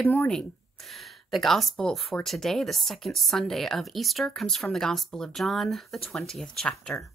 Good morning. The gospel for today, the second Sunday of Easter, comes from the Gospel of John, the 20th chapter.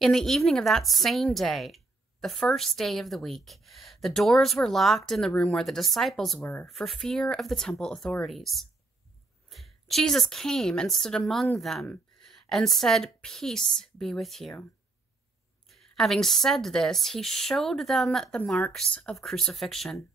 In the evening of that same day, the first day of the week, the doors were locked in the room where the disciples were for fear of the temple authorities. Jesus came and stood among them and said, Peace be with you. Having said this, he showed them the marks of crucifixion.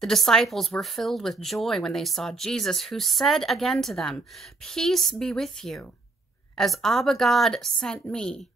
The disciples were filled with joy when they saw Jesus, who said again to them, Peace be with you. As Abba God sent me,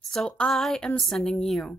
so I am sending you.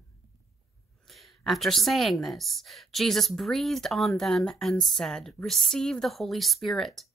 After saying this, Jesus breathed on them and said, Receive the Holy Spirit.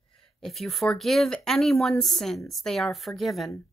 If you forgive anyone's sins, they are forgiven.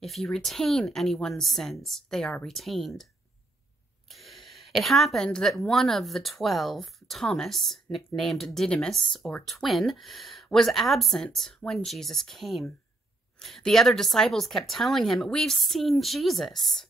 If you retain anyone's sins, they are retained. It happened that one of the twelve, Thomas, nicknamed Didymus or Twin, was absent when Jesus came. The other disciples kept telling him, We've seen Jesus.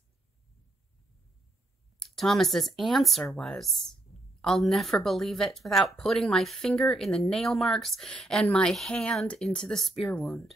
Thomas's answer was, I'll never believe it without putting my finger in the nail marks and my hand into the spear wound.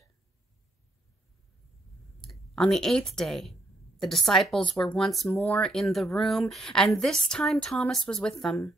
On the eighth day, the disciples were once more in the room, and this time Thomas was with them.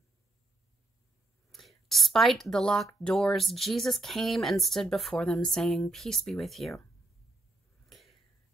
Despite the locked doors, Jesus came and stood before them, saying, Peace be with you.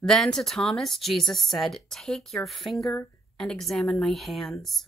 Then to Thomas, Jesus said, Take your finger and examine my hands.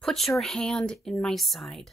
Put your hand in my side.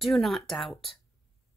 Do not doubt,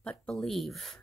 but believe.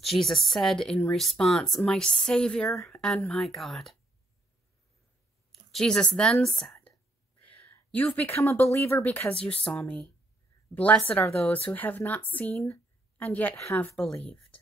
Jesus said in response, My Savior and my God. Jesus then said, You've become a believer because you saw me. Blessed are those who have not seen and yet have believed.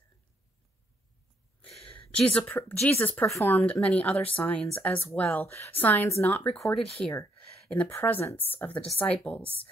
Jesus, Jesus performed many other signs as well, signs not recorded here in the presence of the disciples.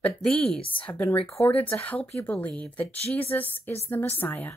But these have been recorded to help you believe that Jesus is the Messiah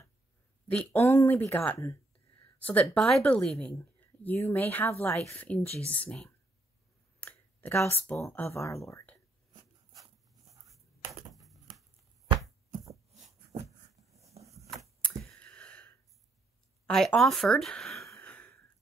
the only begotten, so that by believing you may have life in Jesus' name. The Gospel of our Lord. I offered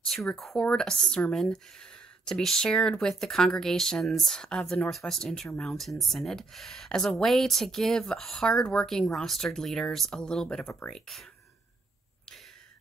to record a sermon to be shared with the congregations of the Northwest Intermountain Synod as a way to give hardworking rostered leaders a little bit of a break.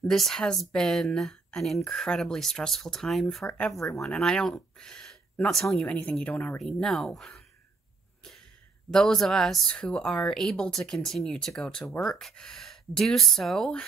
This has been an incredibly stressful time for everyone. And I don't, I'm not telling you anything you don't already know. Those of us who are able to continue to go to work do so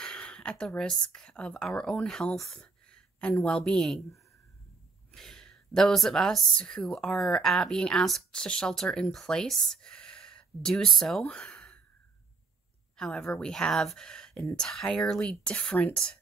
at the risk of our own health and well being. Those of us who are being asked to shelter in place do so. However, we have entirely different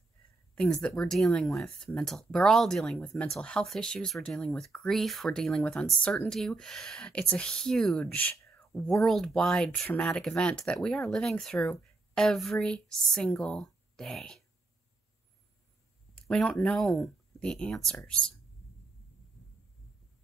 things that we're dealing with mental we're all dealing with mental health issues we're dealing with grief we're dealing with uncertainty it's a huge worldwide traumatic event that we are living through every single day we don't know the answers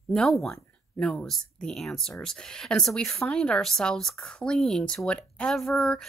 no one knows the answers. And so we find ourselves clinging to whatever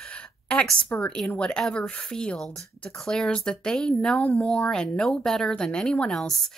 expert in whatever field declares that they know more and know better than anyone else.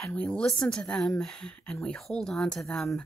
And we listen to them and we hold on to them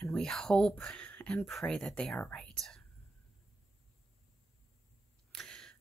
and we hope and pray that they are right.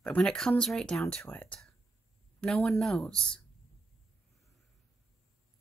But when it comes right down to it, no one knows.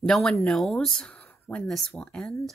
No one knows when this will end.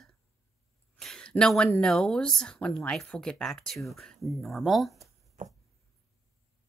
No one knows when life will get back to normal.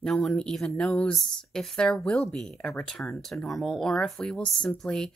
No one even knows if there will be a return to normal or if we will simply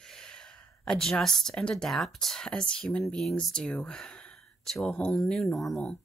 adjust and adapt as human beings do to a whole new normal.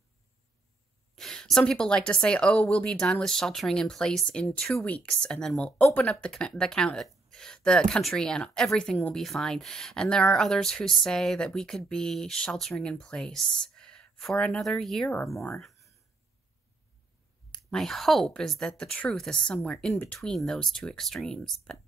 Some people like to say, oh, we'll be done with sheltering in place in two weeks and then we'll open up the, the, count, the country and everything will be fine. And there are others who say that we could be sheltering in place for another year or more. My hope is that the truth is somewhere in between those two extremes, but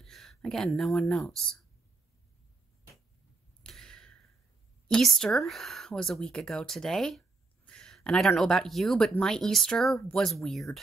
again, no one knows. Easter was a week ago today, And I don't know about you, but my Easter was weird.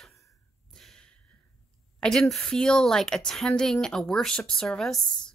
I didn't feel like attending a worship service,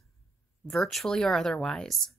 virtually or otherwise.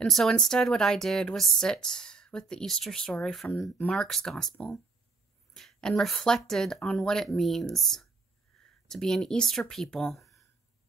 And so instead, what I did was sit with the Easter story from Mark's Gospel and reflected on what it means to be an Easter people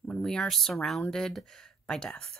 when we are surrounded by death.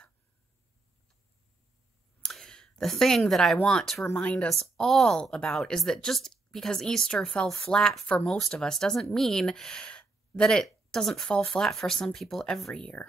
The thing that I want to remind us all about is that just because Easter fell flat for most of us doesn't mean that it doesn't fall flat for some people every year.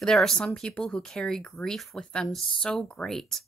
There are some people who carry grief with them so great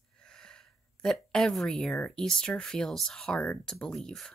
that every year Easter feels hard to believe.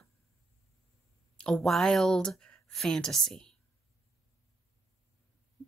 A wild fantasy.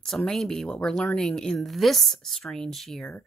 So maybe what we're learning in this strange year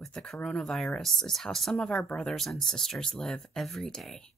with the coronavirus is how some of our brothers and sisters live every day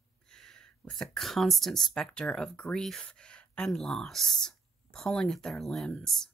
with the constant specter of grief and loss pulling at their limbs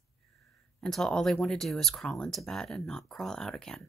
until all they want to do is crawl into bed and not crawl out again.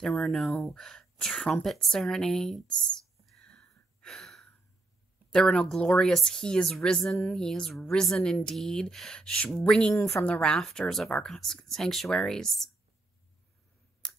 There were no trumpet serenades there were no glorious, He is risen, He is risen indeed, ringing from the rafters of our sanctuaries.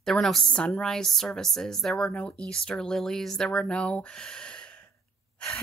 There were no sunrise services. There were no Easter lilies. There were no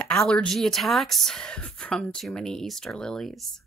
allergy attacks from too many Easter lilies.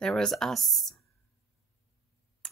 There was us,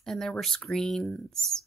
and there were screens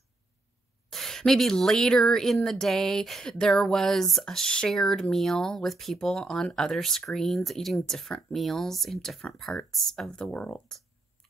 Maybe later in the day, there was a shared meal with people on other screens eating different meals in different parts of the world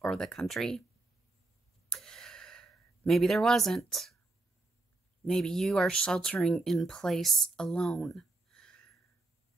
or the country. Maybe there wasn't. Maybe you are sheltering in place alone.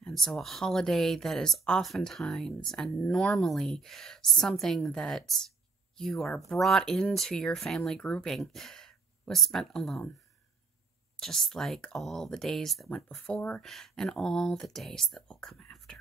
And so, a holiday that is oftentimes and normally something that you are brought into your family grouping was spent alone, just like all the days that went before and all the days that will come after.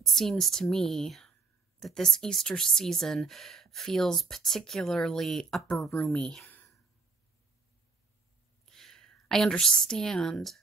It seems to me that this Easter season feels particularly upper roomy. I understand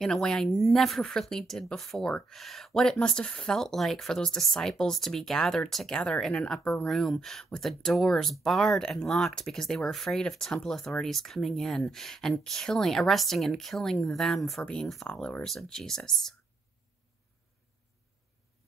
in a way I never really did before. What it must have felt like for those disciples to be gathered together in an upper room with the doors barred and locked because they were afraid of temple authorities coming in and killing, arresting and killing them for being followers of Jesus.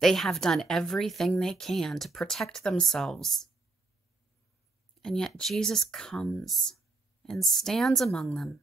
They have done everything they can to protect themselves. And yet Jesus comes and stands among them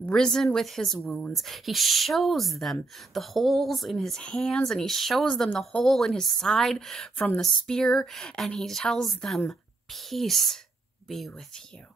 risen with his wounds. He shows them the holes in his hands and he shows them the hole in his side from the spear and he tells them, Peace be with you.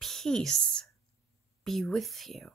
Peace be with you.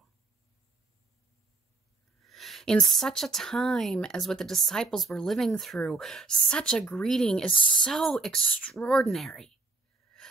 In such a time as what the disciples were living through, such a greeting is so extraordinary.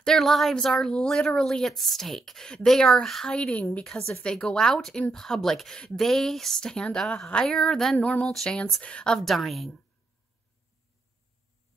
Their lives are literally at stake. They are hiding because if they go out in public, they stand a higher than normal chance of dying.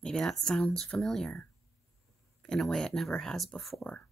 Maybe that sounds familiar in a way it never has before.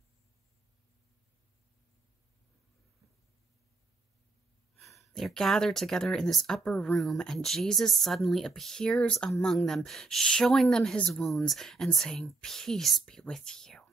They're gathered together in this upper room, and Jesus suddenly appears among them, showing them his wounds and saying, Peace be with you.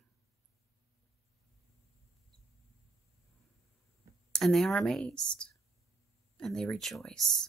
And they are amazed and they rejoice.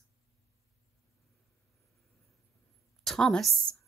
Thomas,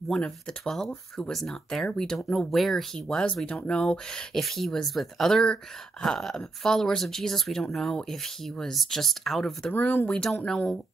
one of the 12 who was not there. We don't know where he was. We don't know if he was with other uh, followers of Jesus. We don't know if he was just out of the room. We don't know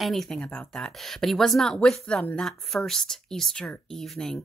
anything about that. But he was not with them that first Easter evening.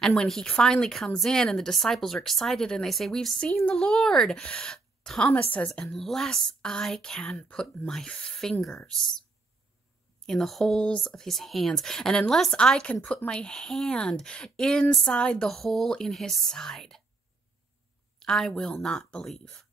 And when he finally comes in and the disciples are excited and they say, We've seen the Lord, Thomas says, unless I can put my fingers in the holes of his hands, and unless I can put my hand inside the hole in his side, I will not believe.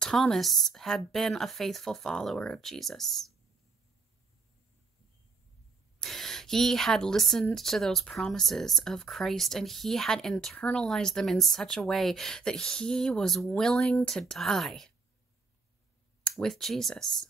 Thomas had been a faithful follower of Jesus. He had listened to those promises of Christ and he had internalized them in such a way that he was willing to die with Jesus.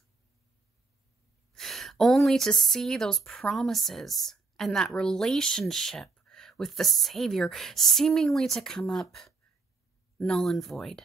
Only to see those promises and that relationship with the Savior seemingly to come up null and void.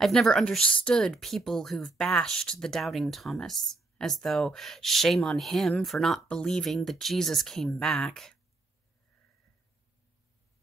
I've never understood people who've bashed the doubting Thomas, as though shame on him for not believing that Jesus came back.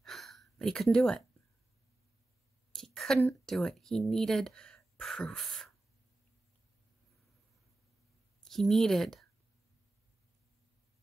But he couldn't do it. He couldn't do it. He needed proof. He needed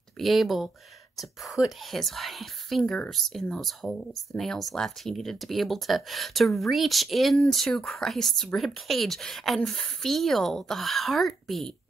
to be able to put his fingers in those holes, the nails left. He needed to be able to, to reach into Christ's rib cage and feel the heartbeat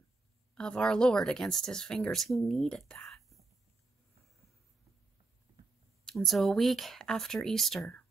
of our Lord against his fingers. He needed that. And so, a week after Easter,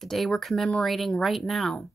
the day we're commemorating right now,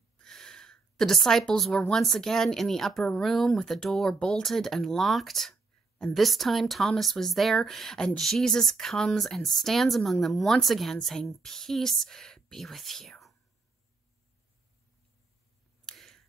the disciples were once again in the upper room with the door bolted and locked. And this time Thomas was there, and Jesus comes and stands among them once again, saying, Peace be with you.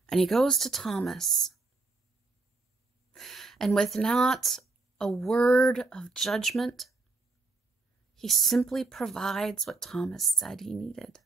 And he goes to Thomas, and with not a word of judgment, he simply provides what Thomas said he needed.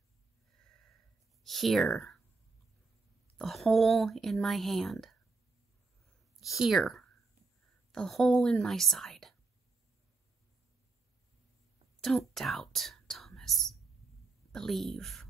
Here, the hole in my hand. Here, the hole in my side. Don't doubt, Thomas. Believe.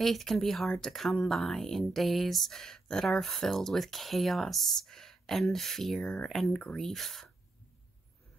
Faith can be hard to come by in days that are filled with chaos and fear and grief.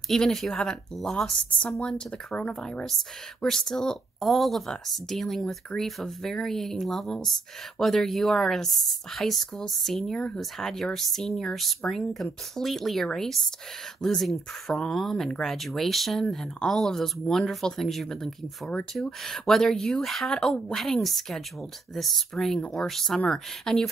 Even if you haven't lost someone to the coronavirus, we're still all of us dealing with grief of varying levels. Whether you are a high school senior who's had your senior spring completely erased, losing prom and graduation and all of those wonderful things you've been looking forward to, whether you had a wedding scheduled this spring or summer and you've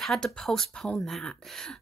had to postpone that,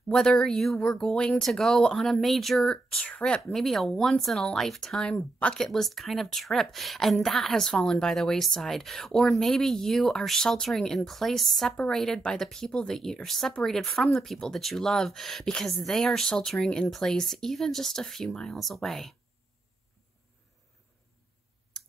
whether you were going to go on a major trip, maybe a once in a lifetime bucket list kind of trip, and that has fallen by the way wayside. Or maybe you are sheltering in place, separated by the people that you are separated from the people that you love because they are sheltering in place even just a few miles away.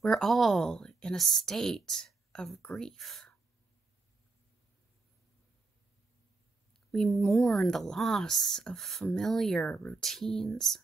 We're all in a state of grief. We mourn the loss of familiar routines.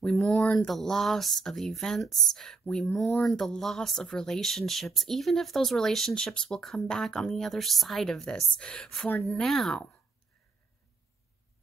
We mourn the loss of events. We mourn the loss of relationships, even if those relationships will come back on the other side of this. For now,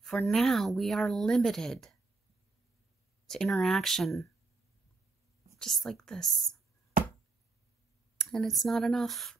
for now, we are limited to interaction just like this. And it's not enough.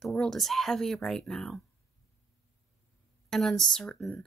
The world is heavy right now and uncertain.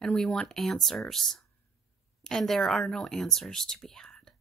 And we want answers. And there are no answers to be had.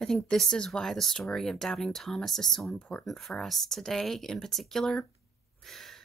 I think this is why the story of Doubting Thomas is so important for us today, in particular.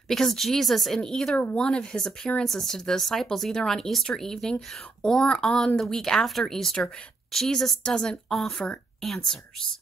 Because Jesus, in either one of his appearances to the disciples, either on Easter evening or on the week after Easter, Jesus doesn't offer answers.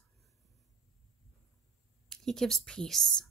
He gives peace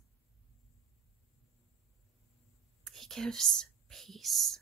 gives peace.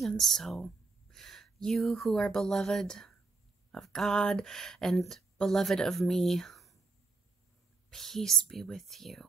And so, you who are beloved of God and beloved of me, peace be with you.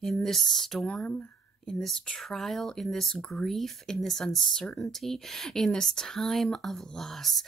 In this storm, in this trial, in this grief, in this uncertainty, in this time of loss,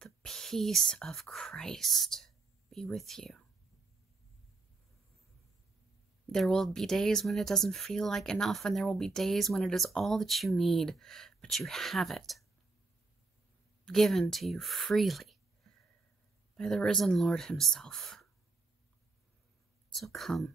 the peace of Christ be with you. There will be days when it doesn't feel like enough, and there will be days when it is all that you need, but you have it given to you freely by the risen Lord Himself. So come,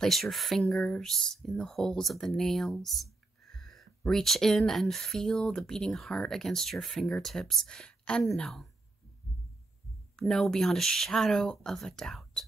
Place your fingers in the holes of the nails. Reach in and feel the beating heart against your fingertips and know, know beyond a shadow of a doubt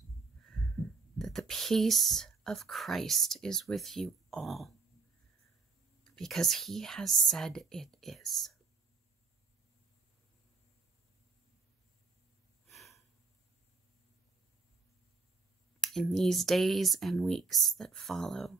that the peace of Christ is with you all because he has said it is. In these days and weeks that follow,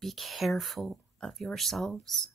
be careful of yourselves.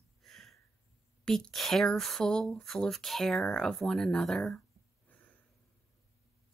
Be careful, full of care of one another.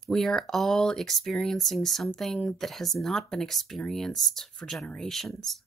We are all experiencing something that has not been experienced for generations.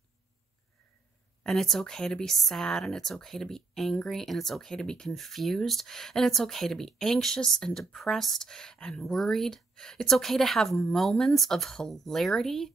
And it's okay to be sad, and it's okay to be angry, and it's okay to be confused, and it's okay to be anxious and depressed and worried. It's okay to have moments of hilarity.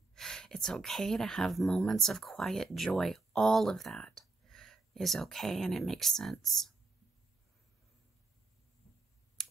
It's okay to have moments of quiet joy. All of that is okay and it makes sense.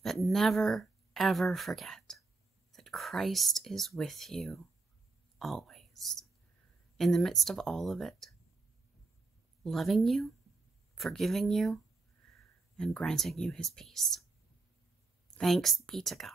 But never, ever forget that Christ is with you always, in the midst of all of it loving you, forgiving you, and granting you his peace. Thanks be to God.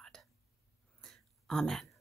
Amen.